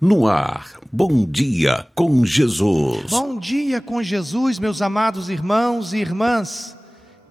No ar, bom dia com Jesus. Bom dia com Jesus, meus amados irmãos e irmãs.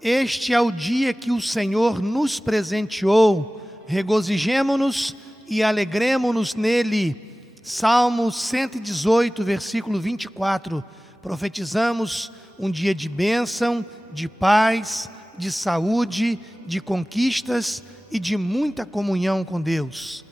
Este é o dia que o Senhor nos presenteou. Regozijemo-nos e alegremo-nos nele. Salmo 118, versículo 24. Profetizamos um dia de bênção, de paz, de saúde, de conquistas e de muita comunhão com Deus.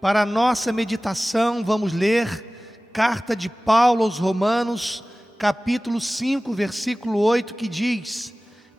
Para a nossa meditação, vamos ler carta de Paulo aos Romanos, capítulo 5, versículo 8, que diz: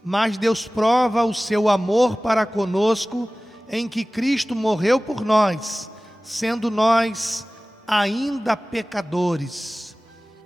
Mas Deus prova o seu amor para conosco em que Cristo morreu por nós, sendo nós ainda pecadores.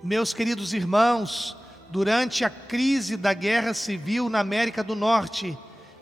Meus queridos irmãos, durante a crise da guerra civil na América do Norte,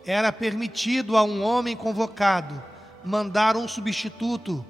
era permitido a um homem convocado mandar um substituto.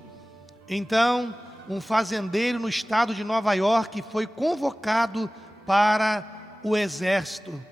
Então, um fazendeiro no estado de Nova York foi convocado para o exército.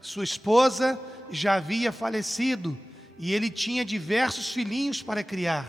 Sua esposa já havia falecido e ele tinha diversos filhinhos para criar.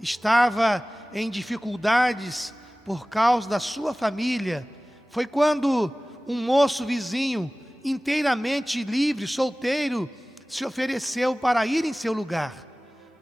Estava em dificuldades por causa da sua família. Foi quando um moço vizinho, inteiramente livre, solteiro, se ofereceu para ir em seu lugar.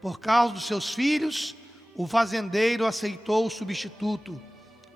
Por causa dos seus filhos, o fazendeiro aceitou o substituto.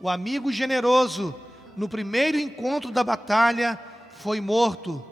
O amigo generoso, no primeiro encontro da batalha, foi morto.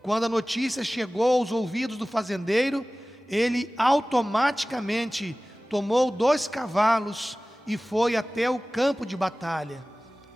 Quando a notícia chegou aos ouvidos do fazendeiro, ele automaticamente tomou dois cavalos e foi até o campo de batalha.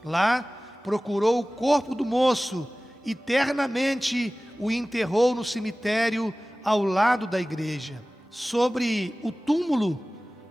Lá, procurou o corpo do moço e ternamente o enterrou no cemitério ao lado da igreja. Sobre o túmulo,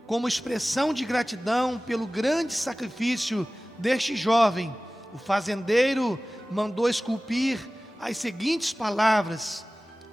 como expressão de gratidão pelo grande sacrifício deste jovem, o fazendeiro mandou esculpir as seguintes palavras: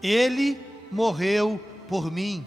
Ele morreu por mim.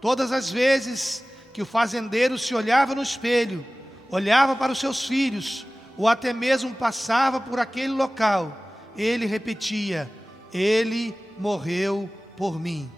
Todas as vezes que o fazendeiro se olhava no espelho, olhava para os seus filhos, ou até mesmo passava por aquele local, ele repetia: Ele morreu por mim.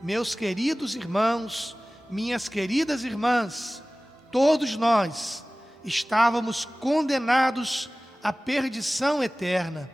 Meus queridos irmãos, minhas queridas irmãs, todos nós estávamos condenados à perdição eterna.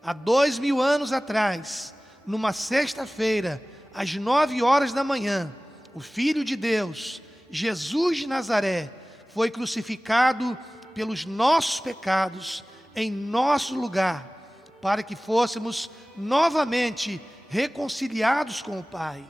Há dois mil anos atrás, numa sexta-feira, às nove horas da manhã, o Filho de Deus, Jesus de Nazaré, foi crucificado pelos nossos pecados em nosso lugar, para que fôssemos novamente reconciliados com o Pai.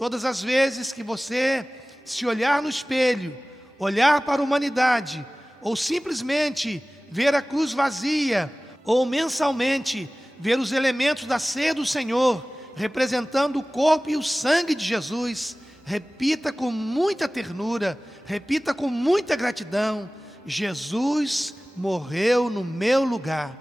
Todas as vezes que você se olhar no espelho, olhar para a humanidade, ou simplesmente ver a cruz vazia, ou mensalmente ver os elementos da ceia do Senhor, representando o corpo e o sangue de Jesus, repita com muita ternura, repita com muita gratidão: Jesus morreu no meu lugar,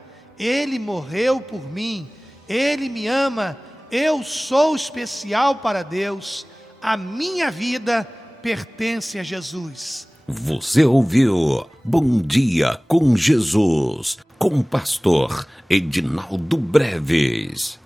Ele morreu por mim, Ele me ama eu sou especial para Deus, a minha vida pertence a Jesus. Você ouviu Bom Dia com Jesus, com o pastor Edinaldo Breves.